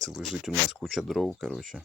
Це лежить у нас куча дров, короче.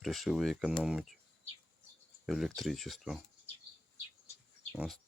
Решили экономить электричество. У нас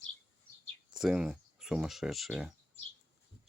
цены сумасшедшие.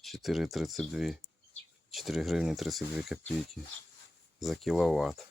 4,32. 4 гривни 32 копейки за киловатт.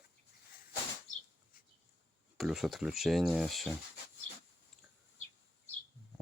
Плюс отключение еще.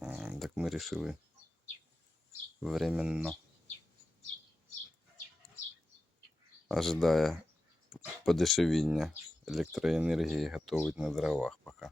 А, Так мы решили временно, Ожидая подешевіння електроенергії, готовить на дровах пока.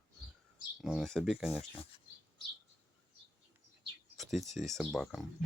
Ну не собі, конечно. Птиці і собакам.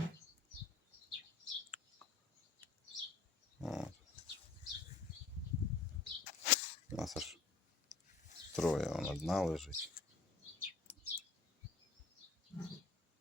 От. У нас аж троє, вон одна лежить.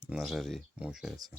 На жарі мучається.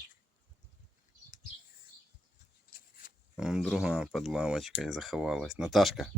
Вон друга під лавочкою заховалась. Наташка.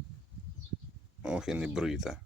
Ох і не брита.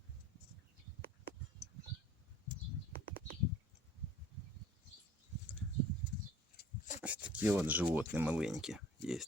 Ось такі от животні маленькі є.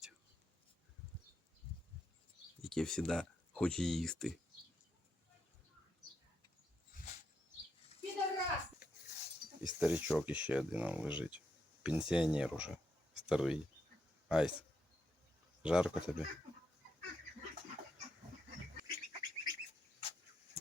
Які завжди хочуть їсти. І старичок іще один он лежить. Пенсіонер уже. Старий. Айс. Жарко тобі.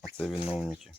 А це виновники.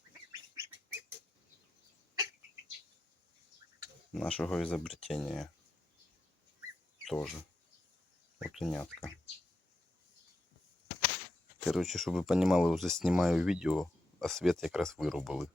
Нашого изобретения. Тоже. Утенятка. Короче, щоб ви розуміли, вже знімаю відео, а світ якраз вирубили.